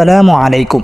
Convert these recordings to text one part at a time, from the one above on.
আসসালামু আলাইকুম।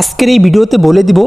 আজকের এই ভিডিওতে বলে দিব,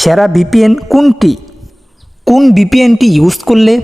সেরা ভিপিএন কোনটি? কোন ভিপিএনটি ইউজ করলে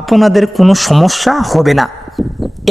আপনাদের কোনো সমস্যা হবে না?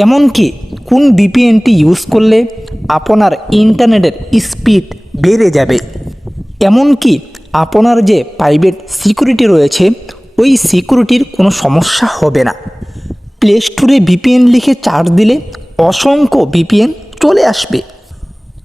এমনকি কোন ভিপিএনটি ইউজ করলে আপনার ইন্টারনেটের স্পিড বেড়ে যাবে? এমনকি আপনার যে প্রাইভেট সিকিউরিটি রয়েছে, ওই সিকিউরিটির কোনো সমস্যা হবে না। প্লে স্টোরে ভিপিএন লিখে চার্জ দিলে অসংখ্য ভিপিএন চলে আসবে।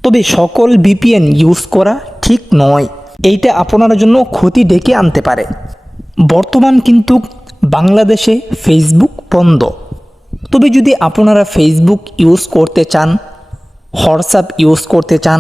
তবে সকল ভিপিএন ইউজ করা ঠিক নয়। এইটা আপনার জন্য ক্ষতি ডেকে আনতে পারে। বর্তমান কিন্তু বাংলাদেশে ফেসবুক বন্ধ। তবে যদি আপনারা ফেসবুক ইউজ করতে চান হোয়াটসঅ্যাপ ইউজ করতে চান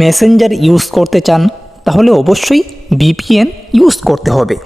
মেসেঞ্জার ইউজ করতে চান, তাহলে অবশ্যই ভিপিএন ইউজ করতে হবে।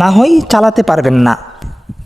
না হয় চালাতে পারবেন না।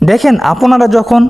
দেখেন আপনারা যখন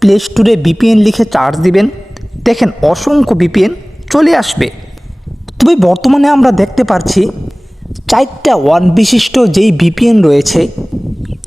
প্লে স্টোরে ভিপিএন লিখে চার্জ দিবেন, দেখেন অসংখ্য ভিপিএন চলে আসবে। তবে বর্তমানে আমরা দেখতে পারছি চারটা ওয়ান বিশিষ্ট যেই ভিপিএন রয়েছে,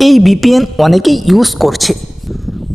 এই ভিপিএন অনেকেই ইউজ করছে।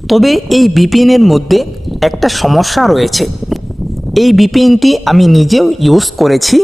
তবে এই ভিপিএনের মধ্যে একটা সমস্যা রয়েছে। এই ভিপিএনটি আমি নিজেও ইউজ করেছি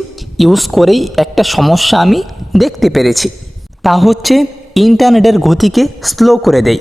ইউজ করেই একটা সমস্যা আমি দেখতে পেরেছি। তা হচ্ছে ইন্টারনেটের গতিকে স্লো করে দেয়।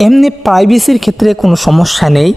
এমনি প্রাইভেসির ক্ষেত্রে কোনো সমস্যা নেই।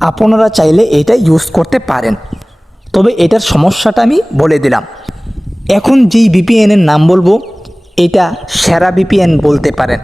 আপনারা চাইলে এটা ইউজ করতে পারেন। তবে এটার সমস্যাটা আমি বলে দিলাম। এখন যেই ভিপিএনের নাম বলব, এটা সেরা ভিপিএন বলতে পারেন।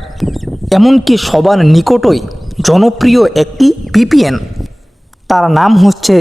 এমনকি সবার নিকটই জনপ্রিয় একটি ভিপিএন তার নাম হচ্ছে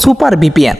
সুপার ভিপিএন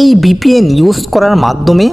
এই ভিপিএন ইউজ করার মাধ্যমে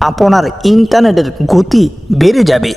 আপনার ইন্টারনেটের গতি বেড়ে যাবে।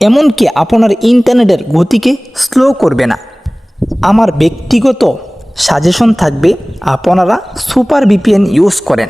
এমনকি আপনার ইন্টারনেটের গতিকে স্লো করবে না। আমার ব্যক্তিগত সাজেশন থাকবে, আপনারা সুপার বিপিএন ইউজ করেন।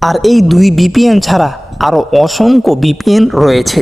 আর এই দুই বিপিএন ছাড়া আরও অসংখ্য বিপিএন রয়েছে।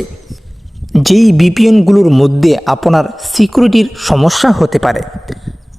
যেই বিপিএনগুলোর মধ্যে আপনার সিকিউরিটির সমস্যা হতে পারে।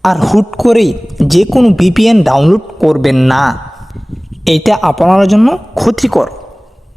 আর হুট করেই যে কোনো বিপিএন ডাউনলোড করবেন না। এটা আপনার জন্য ক্ষতিকর।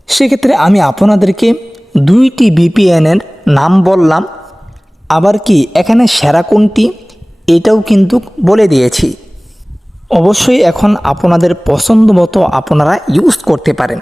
সেক্ষেত্রে আমি আপনাদেরকে দুইটি ভিপিএনের নাম বললাম। আবার কি এখানে সেরা কোনটি? এটাও কিন্তু বলে দিয়েছি। অবশ্যই এখন আপনাদের পছন্দ মতো আপনারা ইউজ করতে পারেন।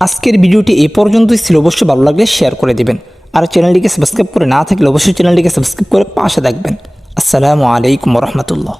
আজকের ভিডিওটি এ পর্যন্তই ছিল। অবশ্যই ভালো লাগলে শেয়ার করে দেবেন। আর চ্যানেলটিকে সাবস্ক্রাইব করে না থাকলে অবশ্যই চ্যানেলটিকে সাবস্ক্রাইব করে পাশে থাকবেন। আসসালামু আলাইকুম রহমতুল্লাহ।